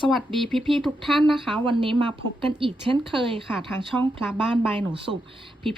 สวัสดีพี่ๆทุกท่านนะคะ วันนี้มาพบกันอีกเช่นเคยค่ะ ทางช่องพระบ้านบายหนูสุข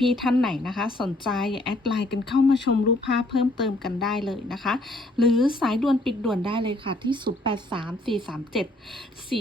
พี่ๆท่านไหนนะคะ สนใจแอดไลน์กันเข้ามาชมรูปภาพเพิ่มเติมกันได้เลยนะคะ หรือสายด่วนปิดด่วนได้เลยค่ะที่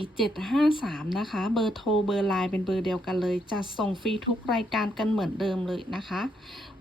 0834374753 นะคะ เบอร์โทรเบอร์ไลน์เป็นเบอร์เดียวกันเลยจะส่งฟรีทุกรายการกันเหมือนเดิมเลยนะคะ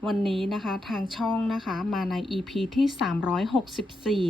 วันนี้นะคะทางช่องนะคะมาใน EP ที่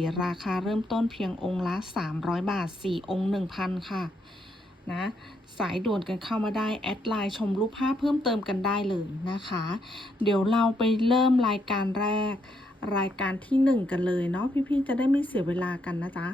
364 ราคาเริ่มต้นเพียงองค์ละ 300 บาท 4 องค์ 1,000 ค่ะนะสายด่วนกันเข้ามาได้ แอดไลน์ชมรูปภาพเพิ่มเติมกันได้เลยนะคะ เดี๋ยวเราไปเริ่มรายการแรก รายการที่ 1 กันเลยเนาะพี่ๆจะได้ไม่เสียเวลากันนะจ๊ะ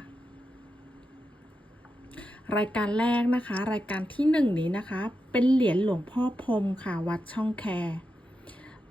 รายการแรกนะคะ รายการที่ 1 นี้นะคะ เป็นเหรียญหลวงพ่อพรมค่ะวัดช่องแคร์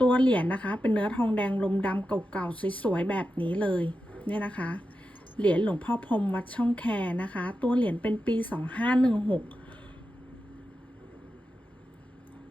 ตัวเหรียญนะคะ เป็นเนื้อทองแดงลมดำเก่าๆสวยๆแบบนี้เลยเนี่ยนะคะ เหรียญหลวงพ่อพรมวัดช่องแคนะคะ ตัวเหรียญเป็นปี 2516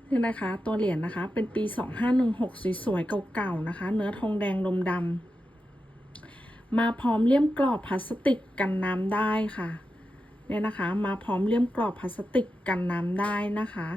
นี่นะคะ ตัวเหรียญนะคะ เป็นปี 2516 สวยๆ เก่าๆ นะคะ เนื้อทองแดงลมดำ มาพร้อมเลี่ยมกรอบพลาสติกกันน้ำได้ค่ะ เนี่ยนะคะ มาพร้อมเลี่ยมกรอบพลาสติกกันน้ำได้นะคะ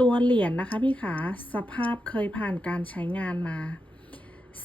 ตัวเหรียญนะคะพี่ขาสภาพเคยผ่านการใช้งานมา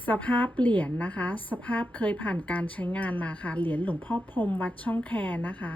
สภาพเหรียญนะคะ สภาพเคยผ่านการใช้งานมาค่ะเหรียญหลวงพ่อพรมวัดช่องแคนะคะ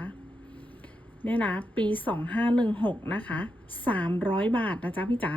เนี่ยนะปี2516นะคะ300บาทนะจ๊ะพี่จ๋า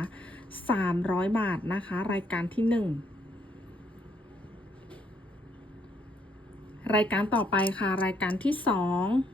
300บาทนะคะ รายการที่1รายการต่อไปค่ะ รายการที่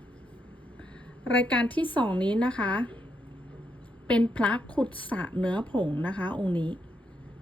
2รายการที่2นี้นะคะ เป็นพระขุดสะเนื้อผงนะคะ องค์นี้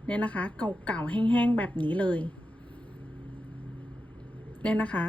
เนี่ยนะคะ เก่าๆแห้งๆแบบนี้เลย เนี่ยนะคะ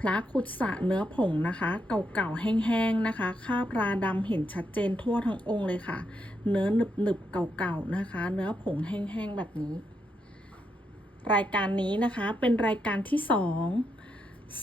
พระขุดสะเนื้อผงนะคะ เก่าๆแห้งๆนะคะคาบราดำเห็นชัดเจนทั่วทั้งองค์เลยค่ะ เนื้อหนึบๆเก่าๆนะคะ เนื้อผงแห้งๆแบบนี้ รายการนี้นะคะเป็นรายการที่สอง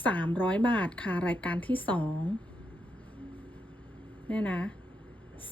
สามร้อยบาทค่ะรายการที่สอง เนี่ยนะ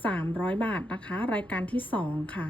สามร้อยบาทนะคะ รายการที่สองค่ะ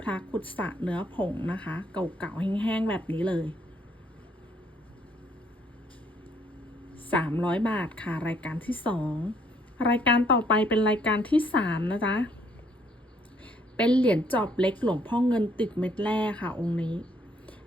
พระขุดสะเนื้อผงนะคะ เก่าๆแห้งๆแบบนี้เลยสามร้อยบาทค่ะ รายการที่สองรายการต่อไปเป็นรายการที่สามนะจ๊ะเป็นเหรียญจอบเล็กหลวงพ่อเงินติดเม็ดแร่ค่ะ องค์นี้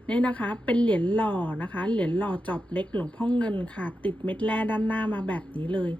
นี่นะคะเป็นเหรียญหล่อนะคะ เหรียญหล่อจอบเล็กหลวงพ่อเงินค่ะ ติดเม็ดแร่ด้านหน้ามาแบบนี้เลย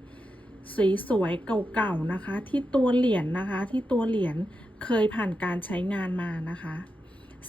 สีสวยเก่าๆนะคะ ที่ตัวเหรียญนะคะ ที่ตัวเหรียญเคยผ่านการใช้งานมานะคะ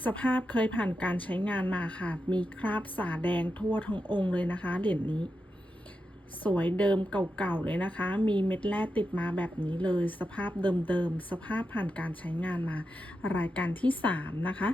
สภาพเคยผ่านการใช้งานมาค่ะ มีคราบสาแดงทั่วทั้งองค์เลยนะคะ เหรียญนี้ สวยเดิมเก่าๆเลยนะคะ มีเม็ดแร่ติดมาแบบนี้เลย สภาพเดิมๆ สภาพผ่านการใช้งานมา รายการที่ 3 นะคะ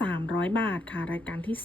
300 บาทค่ะ รายการที่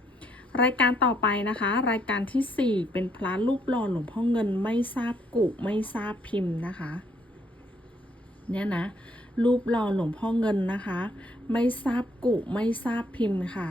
3 รายการต่อไปนะคะ รายการที่ 4 เป็นพระรูปหล่อหลวงพ่อเงินไม่ทราบกุไม่ทราบพิมพ์นะคะ เนี่ยนะรูปหล่อหลวงพ่อเงินนะคะ ไม่ทราบกุไม่ทราบพิมพ์ค่ะ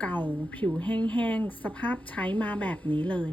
เก่าๆ ผิวแห้งๆ สภาพใช้มาแบบนี้เลย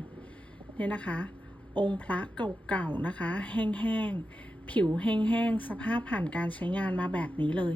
เนี่ยนะคะ องค์พระเก่าๆนะคะ แห้งๆ ผิวแห้งๆ สภาพผ่านการใช้งานมาแบบนี้เลย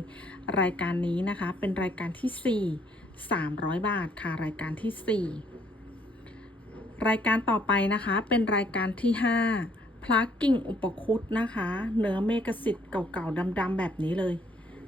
รายการนี้นะคะเป็นรายการที่ 4 300 บาทค่ะ รายการที่ 4 รายการต่อไปนะคะ เป็นรายการที่ 5 พระกิ่งอุปคุตนะคะ เนื้อเมกสิทธิ์เก่าๆดำๆแบบนี้เลย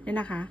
เนี่ยนะคะ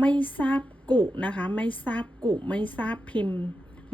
ไม่ทราบกุนะคะ ไม่ทราบกุไม่ทราบพิมพ์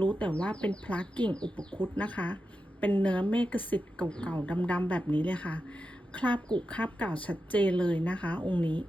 รู้แต่ว่าเป็นพระกิ่งอุปคุตนะคะ เป็นเนื้อเมกสิทธิ์เก่าๆดำๆแบบนี้เลยค่ะ คราบกุคราบเก่าชัดเจนเลยนะคะ องค์นี้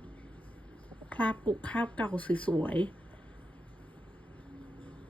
คราบกุคราบเก่าสวย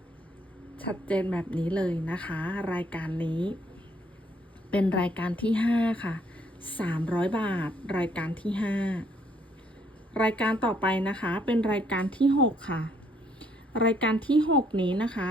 ๆชัดเจนแบบนี้เลยนะคะ รายการนี้ เป็นรายการที่ 5 ค่ะ 300 บาท รายการที่ 5 รายการต่อไปนะคะ เป็นรายการที่ 6 ค่ะ รายการที่ 6 นี้นะคะ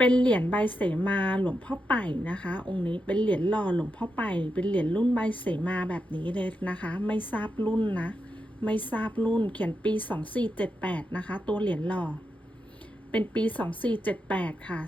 เป็นเหรียญใบเสมาหลวงพ่อไป่นะคะ องค์นี้เป็นเหรียญหล่อหลวงพ่อไป่เป็นเหรียญรุ่นใบเสมาแบบนี้เลยนะคะ ไม่ทราบรุ่นนะ ไม่ทราบรุ่นเขียนปี 2478 นะคะ ตัวเหรียญหล่อ เป็นปี 2478 ค่ะ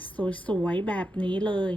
สวยๆ แบบนี้เลย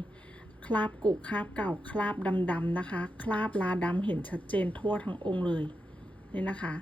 คราบกุคราบเก่าคราบดำๆนะคะ คราบลาดำเห็นชัดเจนทั่วทั้งองค์เลยนี่นะคะ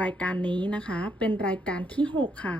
รายการนี้นะคะเป็นรายการที่ 6 ค่ะ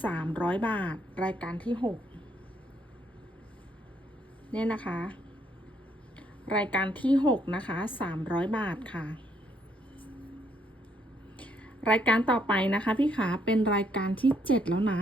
300 บาท รายการที่ 6 เนี่ยนะคะ รายการที่หกนะคะสามร้อยบาทค่ะ รายการต่อไปนะคะพี่ขาเป็นรายการที่เจ็ดแล้วนะ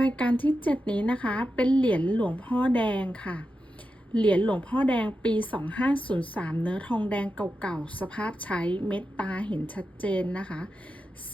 รายการที่เจ็ดนี้นะคะ เป็นเหรียญหลวงพ่อแดงค่ะ เหรียญหลวงพ่อแดงปี 2503 เนื้อทองแดงเก่าๆ สภาพใช้เม็ดตาเห็นชัดเจนนะคะ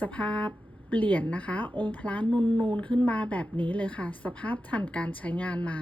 สภาพเหรียญนะคะ องค์พระนูนๆขึ้นมาแบบนี้เลยค่ะ สภาพทันการใช้งานมา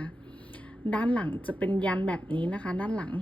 ด้านหลังจะเป็นยันแบบนี้นะคะ ด้านหลัง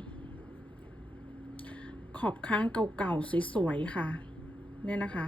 ขอบข้างเก่าๆสวยๆค่ะ เนี่ยนะคะ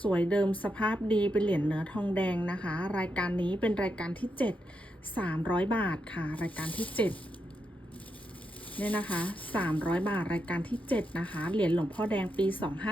สวยเดิมสภาพดีเป็นเหรียญเนื้อทองแดงนะคะ รายการนี้เป็นรายการที่ 7 300 บาทค่ะ รายการที่ 7 เนี่ยนะคะ 300 บาทรายการที่ 7 นะคะ เหรียญหลวงพ่อแดงปี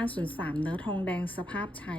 2503 เนื้อทองแดงสภาพใช้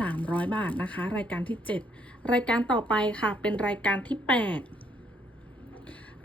300 บาทนะคะ รายการที่ 7 รายการต่อไปค่ะ เป็นรายการที่ 8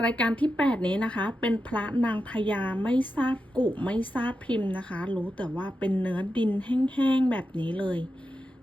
รายการที่ 8 นี้นะคะ เป็นพระนางพญาไม่ทราบกุไม่ทราบพิมพ์นะคะ รู้แต่ว่าเป็นเนื้อดินแห้งๆแบบนี้เลย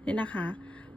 นี่นะคะ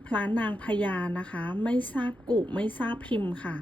พระนางพญานะคะ ไม่ทราบกุไม่ทราบพิมพ์ค่ะ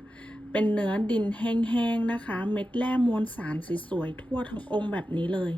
เป็นเนื้อดินแห้งๆนะคะ เม็ดแร่มวลสารสวยๆทั่วทั้งองค์แบบนี้เลย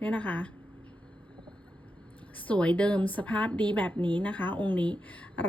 นี่นะคะ สวยเดิมสภาพดีแบบนี้นะคะ องค์นี้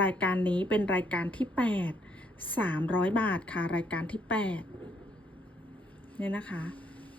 รายการนี้เป็นรายการที่ 8 300 บาทค่ะ รายการที่ 8 เนี่ยนะคะ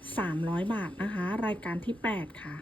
300 บาทนะคะ รายการที่ 8 ค่ะ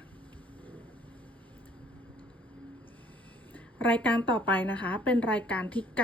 รายการต่อไปนะคะ เป็นรายการที่ 9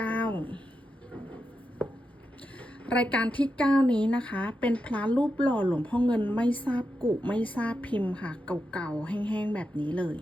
รายการที่ 9 นี้นะคะ เป็นพระรูปหล่อหลวงพ่อเงินไม่ทราบกุไม่ทราบพิมพ์ค่ะ เก่าๆ แห้งๆ แบบนี้เลย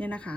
เนี่ยนะคะ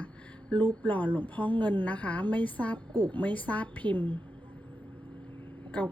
รูปหล่อหลวงพ่อเงินนะคะ ไม่ทราบกุไม่ทราบพิมพ์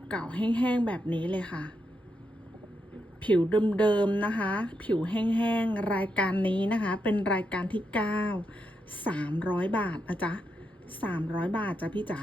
เก่าๆแห้งๆแบบนี้เลยค่ะ ผิวเดิมๆนะคะ ผิวแห้งๆรายการนี้นะคะ เป็นรายการที่ 9 300 บาทนะจ๊ะ300 บาทจ้ะพี่จ๋า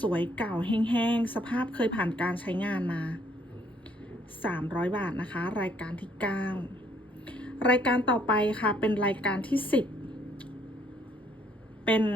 สวยเก่าแห้งๆสภาพเคยผ่านการใช้งานมา300 บาทนะคะ รายการที่ 9 รายการต่อไปค่ะเป็นรายการที่ 10 เป็น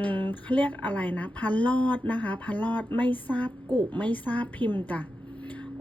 เขาเรียกอะไรนะพันลอดนะคะพันลอดไม่ทราบกุไม่ทราบพิมพ์จ้ะ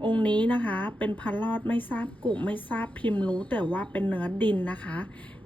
องค์นี้นะคะเป็นพันลอดไม่ทราบกุไม่ทราบพิมพ์รู้ แต่ว่าเป็นเนื้อดินนะคะ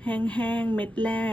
แห้งๆเม็ดแร่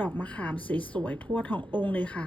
ดอกมะขามสวยๆทั่วทั้งองค์เลยค่ะ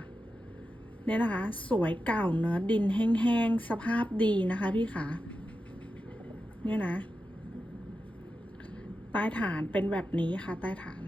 เนี่ยนะคะ สวยเก่าเนื้อดินแห้งๆสภาพดีนะคะพี่ขาเนี่ยนะใต้ฐานเป็นแบบนี้ค่ะใต้ฐาน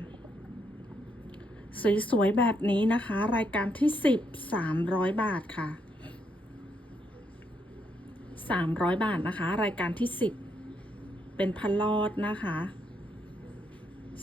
สวยๆแบบนี้นะคะ รายการที่สิบสามร้อยบาทค่ะสามร้อยบาทนะคะ รายการที่สิบเป็นพันลอดนะคะ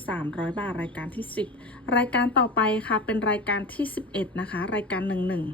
สามร้อยบาทรายการที่สิบรายการต่อไปค่ะ เป็นรายการที่สิบเอ็ดนะคะ รายการหนึ่งหนึ่ง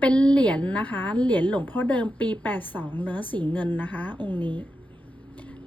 เป็นเหรียญนะคะ เหรียญหลวงพ่อเดิมปีแปดสองเนื้อสีเงินนะคะ องค์นี้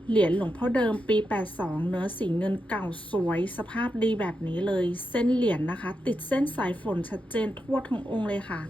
เหรียญหลวงพ่อเดิมปี 82 เนื้อสีเงินเก่าสวยสภาพดีแบบนี้เลย เส้นเหรียญนะคะ ติดเส้นสายฝนชัดเจนทั่วทั้งองค์เลยค่ะ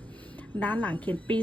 ด้านหลังเขียนปี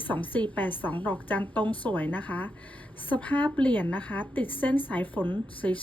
2482 ดอกจันตรงสวยนะคะ สภาพเหรียญนะคะ ติดเส้นสายฝน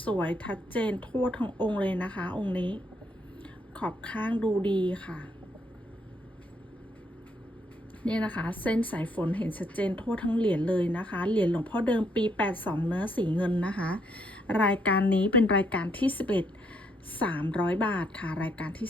สวยๆชัดเจนทั่วทั้งองค์เลยนะคะ องค์นี้ ขอบข้างดูดีค่ะ นี่ยนะคะ เส้นสายฝนเห็นชัดเจนทั่วทั้งเหรียญเลยนะคะ เหรียญหลวงพ่อเดิมปี 82 เนื้อสีเงินนะคะ รายการนี้เป็นรายการที่ 11 300 บาทค่ะ รายการที่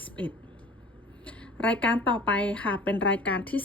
11 รายการต่อไปค่ะ เป็นรายการที่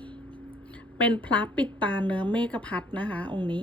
12 เป็นพระปิดตาเนื้อเมฆพัดนะคะ องค์นี้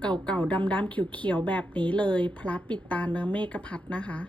เก่าๆดำๆเขียวๆแบบนี้เลย พระปิดตาเนื้อเมฆพัดนะคะ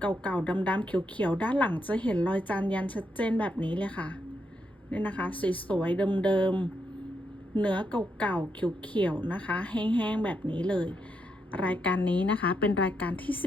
เก่าๆดำๆเขียวๆ ด้านหลังจะเห็นรอยจานยันชัดเจนแบบนี้เลยค่ะนี่นะคะสวยๆเดิมๆเนื้อเก่าๆเขียวๆนะคะ แห้งๆแบบนี้เลย รายการนี้นะคะเป็นรายการที่ 12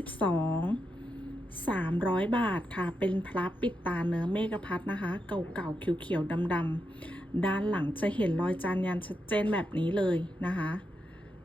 300 บาทค่ะ เป็นพระปิดตาเนื้อเมฆพัดนะคะ เก่าๆเขียวๆดำๆด้านหลังจะเห็นรอยจานยันชัดเจนแบบนี้เลยนะคะ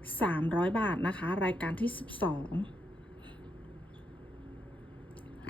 300 บาทนะคะ รายการที่ 12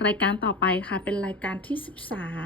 รายการต่อไปค่ะเป็นรายการที่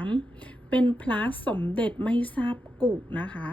13 เป็นพระสมเด็จไม่ทราบกุนะคะ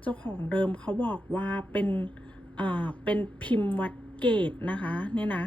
เจ้าของเดิมเขาบอกว่าเป็นอ่าเป็นพิมพ์วัดเกตนะคะเนี่ยนะ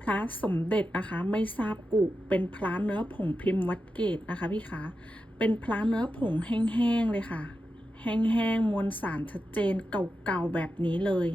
พระสมเด็จนะคะไม่ทราบกุเป็นพระเนื้อผงพิมพ์วัดเกตนะคะพี่ขาเป็นพระเนื้อผงแห้งๆเลยค่ะ แห้งๆมวลสารชัดเจนเก่าๆแบบนี้เลย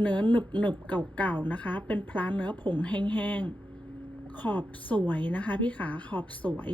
เนื้อหนึบๆเก่าๆนะคะ เป็นพระเนื้อผงแห้งๆ ขอบสวยนะคะ พี่ขาขอบสวย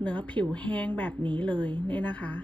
เนื้อผิวแห้งแบบนี้เลยเนี่ยนะคะ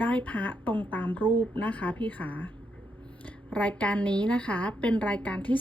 ได้พระตรงตามรูปนะคะ พี่ขารายการนี้นะคะเป็นรายการที่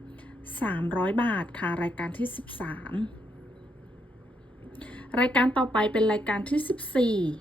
13 300 บาทค่ะ รายการที่ 13 รายการต่อไปเป็นรายการที่ 14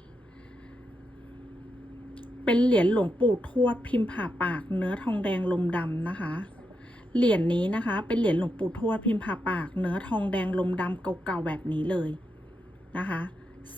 เป็นเหรียญหลวงปู่ทวดพิมพ์ผ่าปากเนื้อทองแดงลมดำนะคะ เหรียญนี้นะคะ เป็นเหรียญหลวงปู่ทวดพิมพ์ผ่าปาก เนื้อทองแดงลมดำเก่าๆแบบนี้เลยนะคะ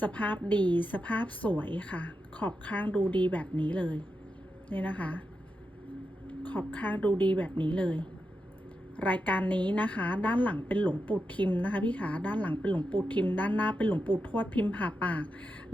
สภาพดีสภาพสวยค่ะ ขอบข้างดูดีแบบนี้เลยนี่นะคะ ขอบข้างดูดีแบบนี้เลย รายการนี้นะคะ ด้านหลังเป็นหลวงปู่ทิมนะคะพี่ขาด้านหลังเป็นหลวงปู่ทิม ด้านหน้าเป็นหลวงปู่ทวดพิมพ์ผ่าปาก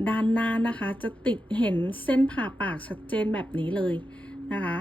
ด้านหน้านะคะ จะติดเห็นเส้นผ่าปากชัดเจนแบบนี้เลยนะคะ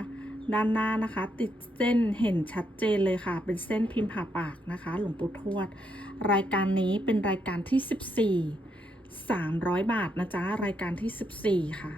ด้านหน้านะคะ ติดเส้นเห็นชัดเจนเลยค่ะ เป็นเส้นพิมพ์ผ่าปากนะคะ หลวงปู่ทวด รายการนี้เป็นรายการที่ 14 300 บาทนะจ๊ะ รายการที่ 14 ค่ะ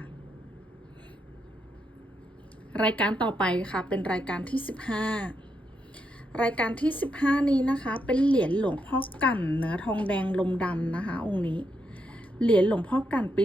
รายการต่อไปค่ะ เป็นรายการที่ 15 รายการที่ 15 นี้นะคะ เป็นเหรียญหลวงพ่อกั่นเนื้อทองแดงลมดำนะคะ องค์นี้เหรียญหลวงพ่อกันปี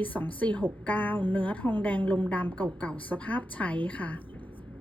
2469 เนื้อทองแดงลมดำเก่าๆ สภาพใช้ค่ะ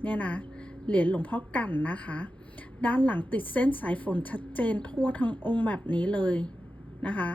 เนี่ยนะ เหรียญหลวงพ่อกั่นนะคะ ด้านหลังติดเส้นสายฝนชัดเจนทั่วทั้งองค์แบบนี้เลยนะคะ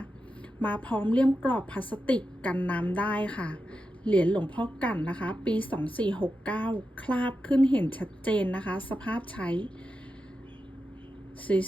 มาพร้อมเลี่ยมกรอบพลาสติกกันน้ำได้ค่ะ เหรียญหลวงพ่อกั่นนะคะ ปี 2469 คราบขึ้นเห็นชัดเจนนะคะ สภาพใช้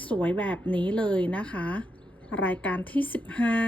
สวยๆแบบนี้เลยนะคะ รายการที่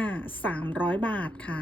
15 300 บาทค่ะ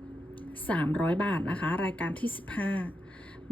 300 บาทนะคะ รายการที่ 15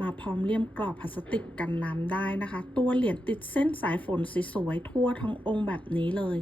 มาพร้อมเลี่ยมกรอบพลาสติกกันน้ำได้นะคะ ตัวเหรียญติดเส้นสายฝนสวยๆทั่วทั้งองค์แบบนี้เลย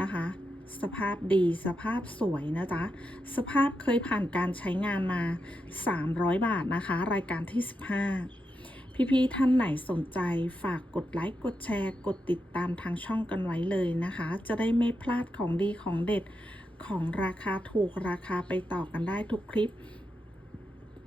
นะคะ สภาพดีสภาพสวยนะจ๊ะ สภาพเคยผ่านการใช้งานมา 300 บาทนะคะ รายการที่ 15 พี่ๆท่านไหนสนใจฝากกดไลค์กดแชร์กดติดตามทางช่องกันไว้เลยนะคะ จะได้ไม่พลาดของดีของเด็ดของราคาถูกราคาไปต่อกันได้ทุกคลิป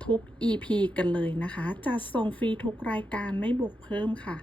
ทุก EP กันเลยนะคะจะส่งฟรีทุกรายการไม่บวกเพิ่มค่ะ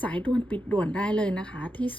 สายด่วนปิดด่วนได้เลยนะคะ ที่ 083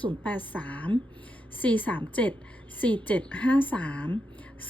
437 4753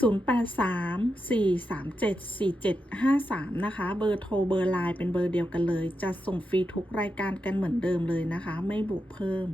083 437 4753 นะคะ เบอร์โทรเบอร์ไลน์เป็นเบอร์เดียวกันเลย จะส่งฟรีทุกรายการกันเหมือนเดิมเลยนะคะ ไม่บวกเพิ่ม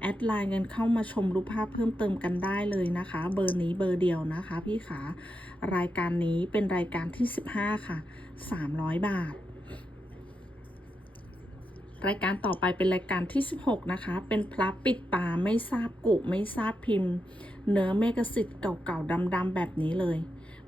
แอดไลน์กันเข้ามาชมรูปภาพเพิ่มเติมกันได้เลยนะคะ เบอร์นี้เบอร์เดียวนะคะพี่ขา รายการนี้เป็นรายการที่ 15 ค่ะ 300 บาท รายการต่อไปเป็นรายการที่ 16 นะคะ เป็นพระปิดตาไม่ทราบกุไม่ทราบพิมพ์ เนื้อเมกสิทธิ์เก่าๆดำๆแบบนี้เลย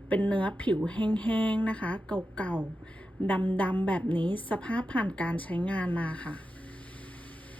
เป็นเนื้อผิวแห้งๆนะคะ เก่าๆดำๆแบบนี้สภาพผ่านการใช้งานมาค่ะ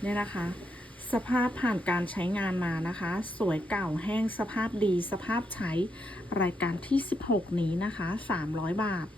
เนี่ยนะคะ สภาพผ่านการใช้งานมานะคะ สวยเก่าแห้งสภาพดี สภาพใช้รายการที่ 16 นี้นะคะ 300 บาท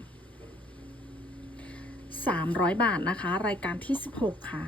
300 บาทนะคะ รายการที่ 16 ค่ะ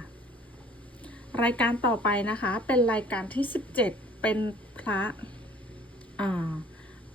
รายการต่อไปนะคะ เป็นรายการที่ 17 เป็นพระ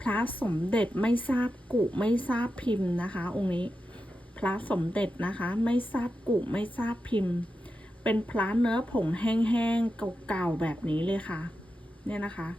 พระสมเด็จไม่ทราบกุไม่ทราบพิมพ์นะคะ องค์นี้ พระสมเด็จนะคะ ไม่ทราบกุไม่ทราบพิมพ์ เป็นพระเนื้อผงแห้งๆเก่าๆแบบนี้เลยค่ะ เนี่ยนะคะ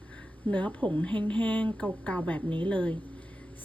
เนื้อผงแห้งๆเก่าๆแบบนี้เลย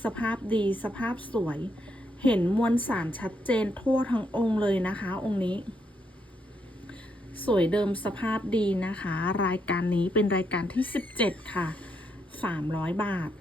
สภาพดีสภาพสวย เห็นมวลสารชัดเจนทั่วทั้งองค์เลยนะคะ องค์นี้ สวยเดิมสภาพดีนะคะ รายการนี้เป็นรายการที่ 17 ค่ะ 300 บาท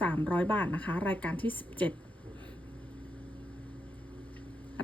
300 บาทนะคะ รายการที่ 17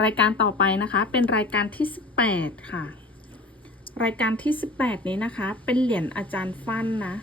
รายการต่อไปนะคะเป็นรายการที่ 18 ค่ะ รายการที่ 18 นี้นะคะ เป็นเหรียญอาจารย์ฟั่นนะ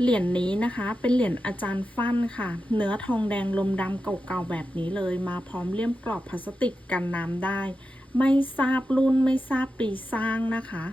เหรียญนี้นะคะเป็นเหรียญอาจารย์ฟั่นค่ะ เนื้อทองแดงลมดำเก่าๆแบบนี้เลยมาพร้อมเลี่ยมกรอบพลาสติกกันน้ำได้ ไม่ทราบรุ่นไม่ทราบปีสร้างนะคะ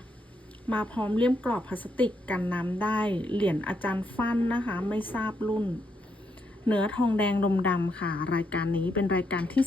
มาพร้อมเลี่ยมกรอบพลาสติกกันน้ำได้ เหรียญอาจารย์ฟั่นนะคะ ไม่ทราบรุ่น เนื้อทองแดงลมดำค่ะ รายการนี้เป็นรายการที่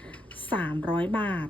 18 300 บาท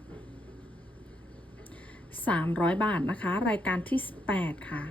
300 บาทนะคะ รายการที่ 18 ค่ะ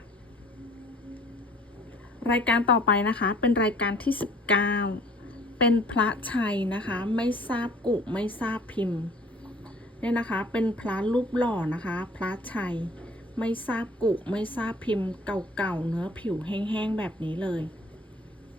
รายการต่อไปนะคะ เป็นรายการที่ 19 เป็นพระชัยนะคะ ไม่ทราบกุไม่ทราบพิมพ์เนี่ยนะคะ เป็นพระรูปหล่อนะคะ พระชัย ไม่ทราบกุไม่ทราบพิมพ์เก่าๆเนื้อผิวแห้งๆแบบนี้เลย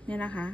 เนี่ยนะคะ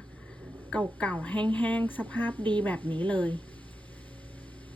เก่าๆ แห้งๆ สภาพดีแบบนี้เลย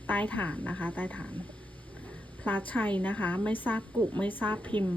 ใต้ฐานนะคะ ใต้ฐาน พระชัยนะคะ ไม่ทราบกุไม่ทราบพิมพ์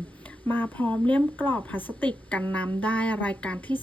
มาพร้อมเลี่ยมกรอบพลาสติกกันน้ำได้รายการที่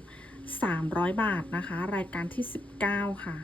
19 300 บาทนะคะ รายการที่ 19 ค่ะ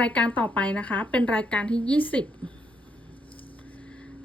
รายการต่อไปนะคะ เป็นรายการที่20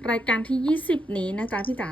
รายการที่20นี้นะจ๊ะพี่จ๋า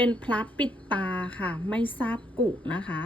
เป็นพระปิดตาค่ะ ไม่ทราบกุนะคะ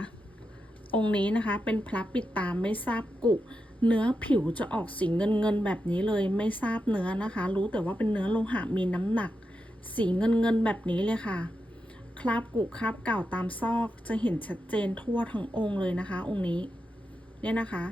องค์นี้นะคะเป็นพระปิดตาไม่ทราบกุ เนื้อผิวจะออกสีเงินเงินแบบนี้เลยไม่ทราบเนื้อนะคะ รู้แต่ว่าเป็นเนื้อโลหะมีน้ำหนัก สีเงินเงินแบบนี้เลยค่ะ คราบกุคราบเก่าตามซอกจะเห็นชัดเจนทั่วทั้งองค์เลยนะคะ องค์นี้เนี่ยนะคะ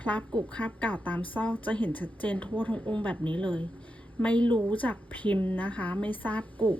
คราบกุคราบเก่าตามซอกจะเห็นชัดเจนทั่วทั้งองค์แบบนี้เลย ไม่รู้จากพิมพ์นะคะ ไม่ทราบกุ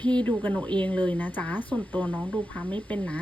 พี่ๆดูกันเอาเองเลยนะจ๊ะส่วนตัวน้องดูพาไม่เป็นนะ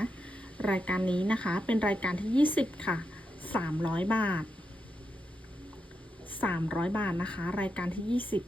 รายการนี้นะคะ เป็นรายการที่ 20 ค่ะ 300 บาท 300 บาทนะคะ รายการที่ 20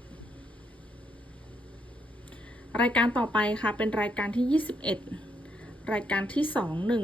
รายการต่อไปค่ะ เป็นรายการที่ 21 รายการที่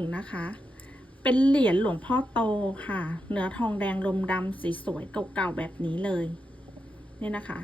21 นะคะ เป็นเหรียญหลวงพ่อโตค่ะ เนื้อทองแดงลมดำสีสวยเก่าๆแบบนี้เลย เนี่ยนะคะ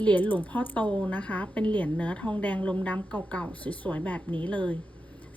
เหรียญหลวงพ่อโตนะคะ เป็นเหรียญเนื้อทองแดงลมดำเก่าๆ สวยๆ แบบนี้เลย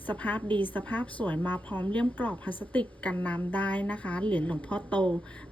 สภาพดีสภาพสวยมาพร้อมเลี่ยมกรอบพลาสติกกันน้ำได้นะคะ เหรียญหลวงพ่อโต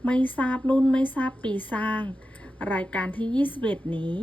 ไม่ทราบรุ่นไม่ทราบปีสร้าง รายการที่ 21 นี้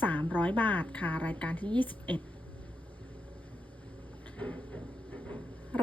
300 บาทค่ะ รายการที่ 21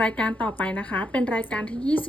รายการต่อไปนะคะเป็นรายการที่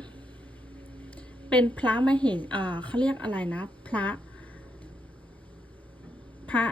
22 เป็นพระมเหอ่าเขาเรียกอะไรนะ พระ พระ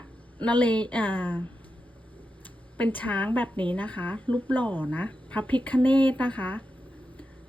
นเรอ่าเป็นช้างแบบนี้นะคะ รูปหล่อนะพระพิคเนตนะคะ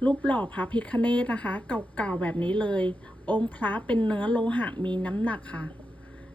รูปหล่อพระพิคเนตนะคะ เก่าๆแบบนี้เลย องค์พระเป็นเนื้อโลหะมีน้ำหนักค่ะ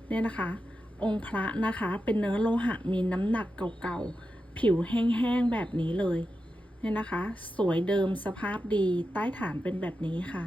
เนี่ยนะคะ องค์พระนะคะเป็นเนื้อโลหะมีน้ำหนักเก่าๆผิวแห้งๆแบบนี้เลยเนี่ยนะคะ สวยเดิมสภาพดีใต้ฐานเป็นแบบนี้ค่ะ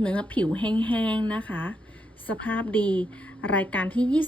เนื้อผิวแห้งๆนะคะ สภาพดี รายการที่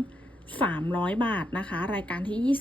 22 300 บาทนะคะ รายการที่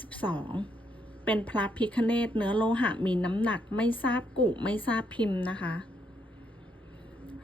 22 เป็นพระพิคเนตเนื้อโลหะมีน้ำหนักไม่ทราบกุไม่ทราบพิมพ์นะคะ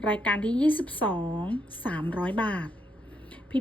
รายการที่ 22 300 บาท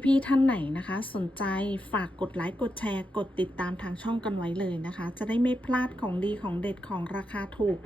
พี่ๆท่านไหนนะคะ สนใจฝากกดไลค์กดแชร์กดติดตามทางช่องกันไว้เลยนะคะ จะได้ไม่พลาดของดีของเด็ดของราคาถูก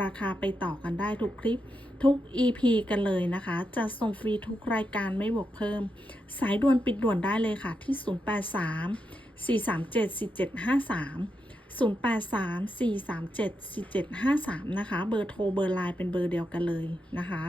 ราคาไปต่อกันได้ทุกคลิป ทุก EP กันเลยนะคะ จะส่งฟรีทุกรายการไม่บวกเพิ่ม สายด่วนปิดด่วนได้เลยค่ะที่ 083 437 4753 083 437 4753 นะคะ เบอร์โทรเบอร์ไลน์เป็นเบอร์เดียวกันเลยนะคะ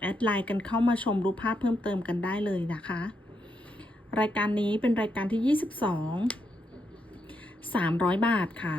แอดไลน์กันเข้ามาชมรูปภาพเพิ่มเติมกันได้เลยนะคะ รายการนี้เป็นรายการที่ 22 300 บาทค่ะ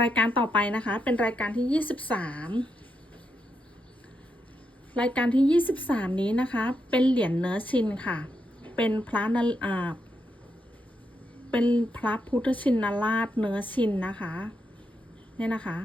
รายการต่อไปนะคะ เป็นรายการที่ 23 รายการที่ 23 นี้นะคะ เป็นเหรียญเนื้อชินค่ะ เป็นพระนอ่าเป็นพระพุทธชินราชเนื้อชินนะคะเนี่ยนะคะ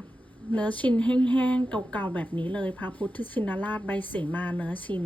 เนื้อชินแห้งๆเก่าๆแบบนี้เลยพระพุทธชินราชใบเสมาเนื้อชิน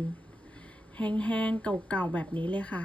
แห้งๆเก่าๆแบบนี้เลยค่ะ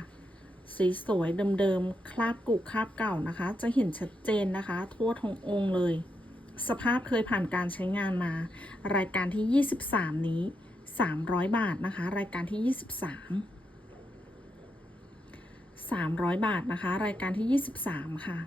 สีสวยเดิมๆคราบกุคราบเก่านะคะ จะเห็นชัดเจนนะคะ ทั่วทั้งองค์เลย สภาพเคยผ่านการใช้งานมา รายการที่ 23 นี้ 300 บาทนะคะ รายการที่ 23 300 บาทนะคะ รายการที่ 23 ค่ะ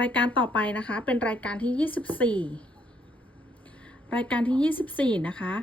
รายการต่อไปนะคะเป็นรายการที่ 24 รายการที่ 24 นะคะ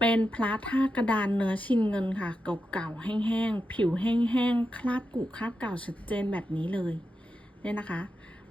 เป็นพระท่ากระดานเนื้อชินเงินค่ะ เก่าๆแห้งๆผิวแห้งๆคราบกุคราบเก่าชัดเจนแบบนี้เลยเนี่ยนะคะ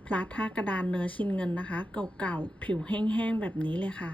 พระท่ากระดานเนื้อชินเงินนะคะ เก่าๆผิวแห้งๆแบบนี้เลยค่ะ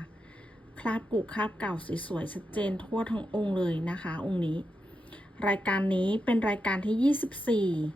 คราบกุคราบเก่าสวยๆชัดเจนทั่วทั้งองค์เลยนะคะ องค์นี้ รายการนี้เป็นรายการที่ 24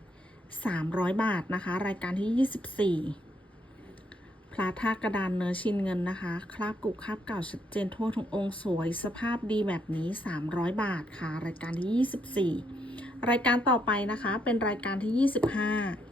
300 บาทนะคะ รายการที่ 24พระธาตุกระดานเนื้อชิ้นเงินนะคะ คราบกุคราบเก่าชัดเจนทั่วทั้งองค์สวย สภาพดีแบบนี้ 300 บาทค่ะ รายการที่ 24 รายการต่อไปนะคะเป็นรายการที่ 25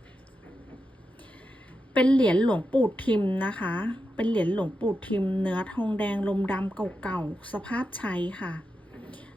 เป็นเหรียญหลวงปู่ทิมนะคะ เป็นเหรียญหลวงปู่ทิม เนื้อทองแดงลมดำเก่าๆ สภาพใช้ค่ะ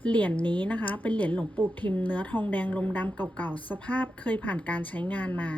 เหรียญนี้นะคะ เป็นเหรียญหลวงปู่ทิม เนื้อทองแดงลมดำเก่าๆ สภาพเคยผ่านการใช้งานมา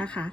นะคะ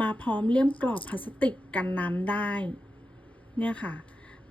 มาพร้อมเลี่ยมกรอบพลาสติกกันน้ำได้ เนี่ยค่ะ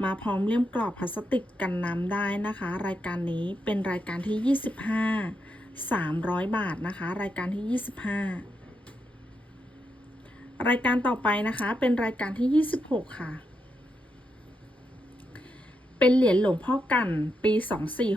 มาพร้อมเลี่ยมกรอบพลาสติกกันน้ำได้นะคะ รายการนี้เป็นรายการที่ 25 300 บาทนะคะ รายการที่ 25 รายการต่อไปนะคะ เป็นรายการที่ 26 ค่ะ เป็นเหรียญหลวงพ่อกันปี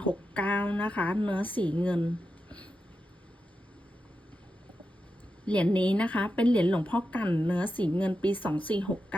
2469 นะคะ เนื้อสีเงิน เหรียญนี้นะคะ เป็นเหรียญหลวงพ่อกันเนื้อสีเงินปี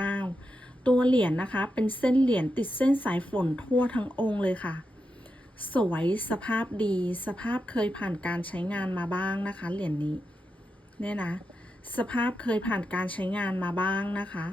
2469 ตัวเหรียญนะคะ เป็นเส้นเหรียญติดเส้นสายฝนทั่วทั้งองค์เลยค่ะ สวยสภาพดี สภาพเคยผ่านการใช้งานมาบ้างนะคะ เหรียญนี้ เนี่ยนะ สภาพเคยผ่านการใช้งานมาบ้างนะคะ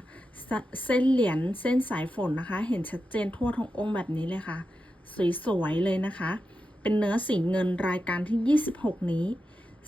เสเส้นเหรียญเส้นสายฝนนะคะ เห็นชัดเจนทั่วทั้งองค์แบบนี้เลยค่ะ สวยๆเลยนะคะ เป็นเนื้อสีเงินรายการที่ 26 นี้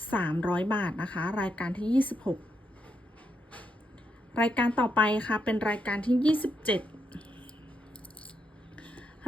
300 บาทนะคะ รายการที่ 26 รายการต่อไปค่ะ เป็นรายการที่ 27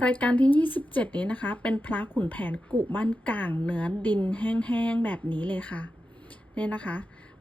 รายการที่ 27 นี้นะคะ เป็นพระขุนแผนกุบ้านกลางเนื้อดินแห้งๆแบบนี้เลยค่ะเนี่ยนะคะ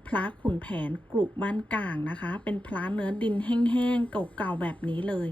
พระขุนแผนกรุบ้านกลางนะคะ เป็นพระเนื้อดินแห้งๆเก่าๆแบบนี้เลย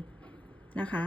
นะคะ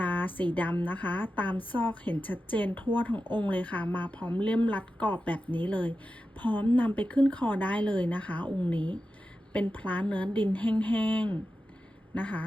ลาสีดำนะคะ ตามซอกเห็นชัดเจนทั่วทั้งองค์เลยค่ะ มาพร้อมเลี่ยมรัดกรอบแบบนี้เลย พร้อมนำไปขึ้นคอได้เลยนะคะ องค์นี้ เป็นพระเนื้อดินแห้งๆนะคะ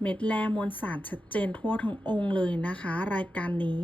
เม็ดแร่มวลสารชัดเจนทั่วทั้งองค์เลยนะคะ รายการนี้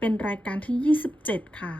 เป็นรายการที่ 27 ค่ะ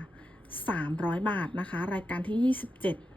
300 บาทนะคะ รายการที่ 27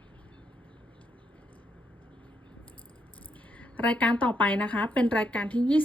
รายการต่อไปนะคะ เป็นรายการที่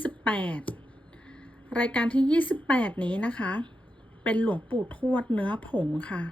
28 รายการที่ 28 นี้นะคะ เป็นหลวงปู่ทวดเนื้อผงค่ะ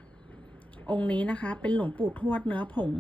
องค์นี้นะคะเป็นหลวงปู่ทวดเนื้อผง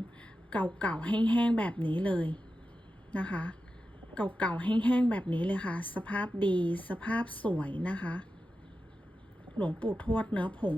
เก่าๆแห้งๆแบบนี้เลยนะคะ เก่าๆแห้งๆแบบนี้เลยค่ะ สภาพดีสภาพสวยนะคะ หลวงปู่ทวดเนื้อผง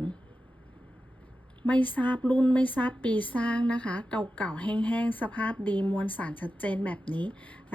ไม่ทราบรุ่นไม่ทราบปีสร้างนะคะ เก่าๆแห้งๆ สภาพดีมวลสารชัดเจนแบบนี้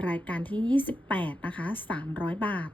รายการที่ 28 นะคะ 300 บาท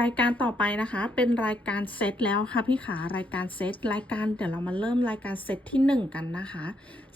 รายการต่อไปนะคะ เป็นรายการเซตแล้วค่ะพี่ขารายการเซตรายการเดี๋ยวเรามาเริ่มรายการเซตที่ 1 กันนะคะ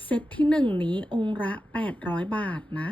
เซตที่ 1 นี้องค์ละ 800 บาทนะ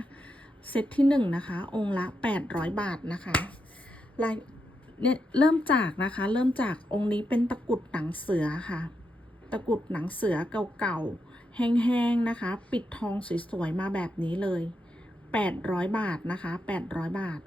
เซตที่ 1 นะคะ องค์ละ 800 บาทนะคะรายเนี่ยเริ่มจากนะคะ เริ่มจากองค์นี้เป็นตะกุดหนังเสือค่ะ ตะกรุดหนังเสือเก่าๆ แห้งๆ นะคะ ปิดทองสวยๆ มาแบบนี้เลย 800 บาทนะคะ 800 บาท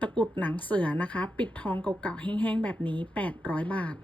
ตะกรุดหนังเสือนะคะ ปิดทองเก่าๆ แห้งๆ แบบนี้ 800 บาท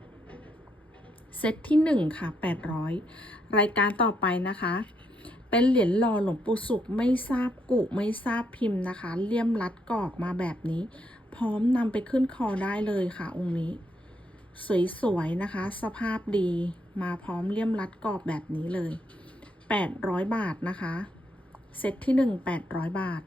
เซตที่ 1 ค่ะ 800 รายการต่อไปนะคะ เป็นเหรียญหล่อหลวงปู่สุขไม่ทราบกุไม่ทราบพิมพ์นะคะ เลี่ยมรัดกรอบมาแบบนี้ พร้อมนำไปขึ้นคอได้เลยค่ะองค์นี้ สวยๆนะคะ สภาพดีมาพร้อมเลี่ยมรัดกรอบแบบนี้เลย 800 บาทนะคะเซตที่ 1 800 บาท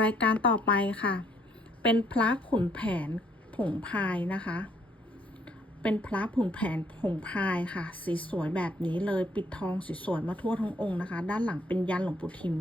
รายการต่อไปค่ะ เป็นพระขุนแผนผงพายนะคะ เป็นพระผงแผนผงพายค่ะ สีสวยแบบนี้เลยปิดทองสวยๆมาทั่วทั้งองค์นะคะ ด้านหลังเป็นยันหลวงปู่ทิม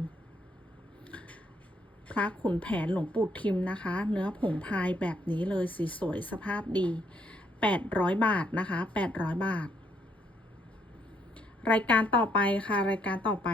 พระขุนแผนหลวงปู่ทิมนะคะ เนื้อผงพายแบบนี้เลยสีสวยสภาพดี 800 บาทนะคะ 800 บาท รายการต่อไปค่ะ รายการต่อไป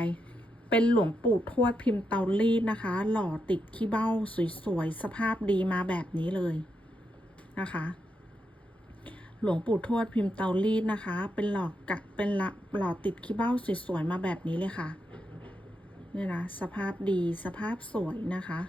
เป็นหลวงปู่ทวดพิมพ์เตารีดนะคะ หล่อติดขี้เบ้าสวยๆ สภาพดีมาแบบนี้เลยนะคะ หลวงปู่ทวดพิมพ์เตารีดนะคะ เป็นหลอกกะเป็นละหล่อติดขี้เบ้าสวยๆ มาแบบนี้เลยค่ะ เนี่ยนะ สภาพดี สภาพสวยนะคะ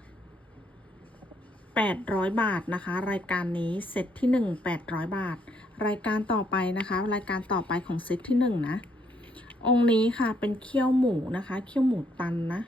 800 บาทนะคะ รายการนี้เซตที่ 1 800 บาท รายการต่อไปนะคะ รายการต่อไปของเซตที่ 1 นะ องค์นี้ค่ะเป็นเขี้ยวหมูนะคะ เขี้ยวหมูตันนะ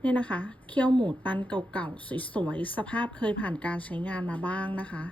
เนี่ยนะคะเขี้ยวหมูตันเก่าๆสวยๆสภาพเคยผ่านการใช้งานมาบ้างนะคะ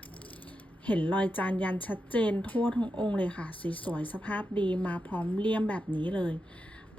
เห็นรอยจานยันชัดเจนทั่วทั้งองค์เลยค่ะสวยๆสภาพดีมาพร้อมเลี่ยมแบบนี้เลย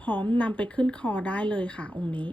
พร้อมนำไปขึ้นคอได้เลยค่ะองค์นี้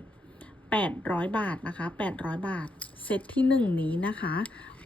800 บาทนะคะ 800 บาท เซตที่ 1 นี้นะคะ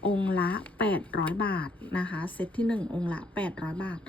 องค์ละ 800 บาทนะคะ เซตที่ 1 องค์ละ 800 บาท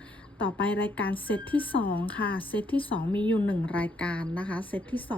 ต่อไปรายการเซตที่ 2 ค่ะ เซตที่ 2 มีอยู่ 1 รายการนะคะ เซตที่ 2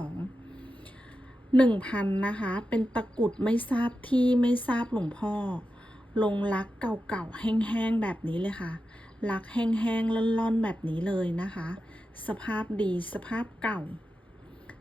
1,000นะคะ เป็นตะกุดไม่ทราบที่ไม่ทราบหลวงพ่อ ลงรักเก่าๆแห้งๆแบบนี้เลยค่ะ รักแห้งๆล่อนๆแบบนี้เลยนะคะ สภาพดีสภาพเก่า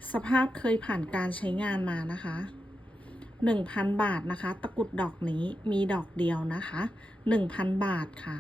สภาพเคยผ่านการใช้งานมานะคะ 1,000 บาทนะคะ ตะกรุดดอกนี้มีดอกเดียวนะคะ 1,000 บาทค่ะ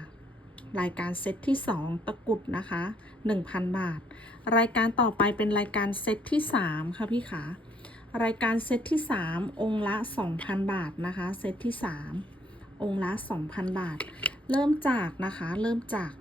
รายการเซตที่ 2 ตะกรุดนะคะ 1,000 บาท รายการต่อไปเป็นรายการเซตที่ 3 ค่ะพี่ขารายการเซตที่ 3 องค์ละ 2,000 บาทนะคะ เซตที่ 3 องค์ละ 2,000 บาท เริ่มจากนะคะ เริ่มจาก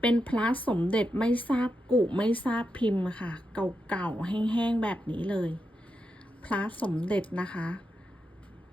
เป็นพระสมเด็จไม่ทราบกุไม่ทราบพิมพ์ค่ะ เก่าๆแห้งๆแบบนี้เลย พระสมเด็จนะคะ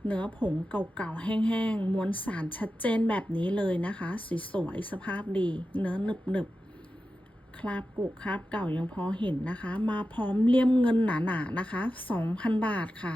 เนื้อผงเก่าๆแห้งๆมวลสารชัดเจนแบบนี้เลยนะคะสวยๆสภาพดี เนื้อหนึบๆคราบกุคราบเก่ายังพอเห็นนะคะ มาพร้อมเลี่ยมเงินหนาๆนะคะ 2,000 บาทค่ะ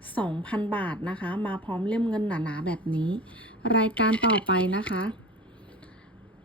2,000 บาทนะคะ มาพร้อมเลี่ยมเงินหนาๆแบบนี้ รายการต่อไปนะคะ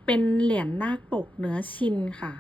เป็นเหรียญนาคปกเนื้อชินค่ะ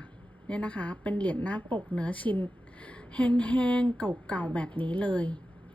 เนี่ยนะคะ เป็นเหรียญนาคปกเนื้อชิน แห้งๆเก่าๆแบบนี้เลย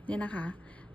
เนี่ยนะคะ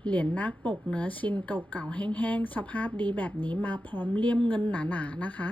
เหรียญนาคปกเนื้อชินเก่าๆแห้งๆสภาพดีแบบนี้มาพร้อมเลี่ยมเงินหนาๆนะคะ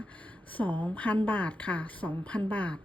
2,000 บาทค่ะ 2,000 บาท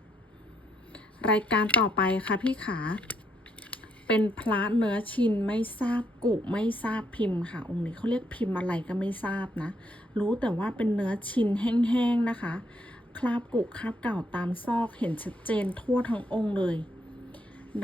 รายการต่อไปค่ะพี่ขา เป็นพระเนื้อชินไม่ทราบกุไม่ทราบพิมพ์ค่ะ องค์นี้เขาเรียกพิมพ์อะไรก็ไม่ทราบนะ รู้แต่ว่าเป็นเนื้อชินแห้งๆนะคะ คราบกุคราบเก่าตามซอกเห็นชัดเจนทั่วทั้งองค์เลย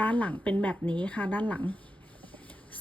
ด้านหลังเป็นแบบนี้ค่ะ ด้านหลัง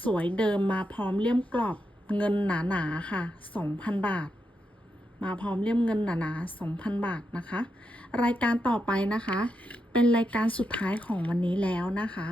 สวยเดิมมาพร้อมเลี่ยมกรอบเงินหนาๆค่ะ2,000 บาท มาพร้อมเลี่ยมเงินหนาๆ2,000 บาทนะคะ รายการต่อไปนะคะ เป็นรายการสุดท้ายของวันนี้แล้วนะคะ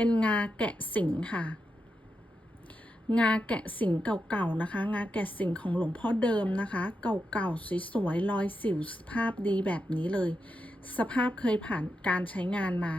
เป็นงาแกะสิงค่ะ งาแกะสิงเก่าๆนะคะ งาแกะสิงของหลวงพ่อเดิมนะคะ เก่าๆสวยๆรอยสิวสภาพดีแบบนี้เลย สภาพเคยผ่านการใช้งานมา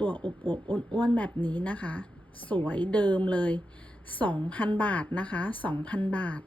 ตัวอบอวบๆอ้วนๆแบบนี้นะคะ สวยเดิมเลย 2,000 บาทนะคะ 2,000 บาท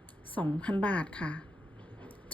2,000 บาทค่ะ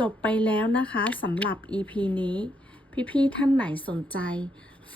จบไปแล้วนะคะสำหรับ EP นี้ พี่ๆท่านไหนสนใจ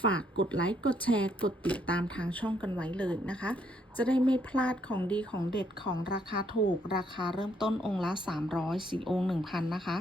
ฝากกดไลค์ กดแชร์ กดติดตามทางช่องกันไว้เลยนะคะ จะได้ไม่พลาดของดีของเด็ดของราคาถูก ราคาเริ่มต้นองค์ละ 300สี่องค์ 1,000 นะคะ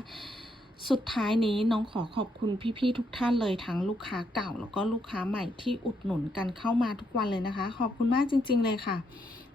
สุดท้ายนี้น้องขอขอบคุณพี่ๆทุกท่านเลยทั้งลูกค้าเก่า แล้วก็ลูกค้าใหม่ที่อุดหนุนกันเข้ามาทุกวันเลยนะคะ ขอบคุณมากจริง ๆ เลยค่ะ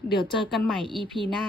เดี๋ยวเจอกันใหม่ EP หน้า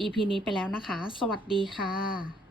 EP นี้ไปแล้วนะคะ สวัสดีค่ะ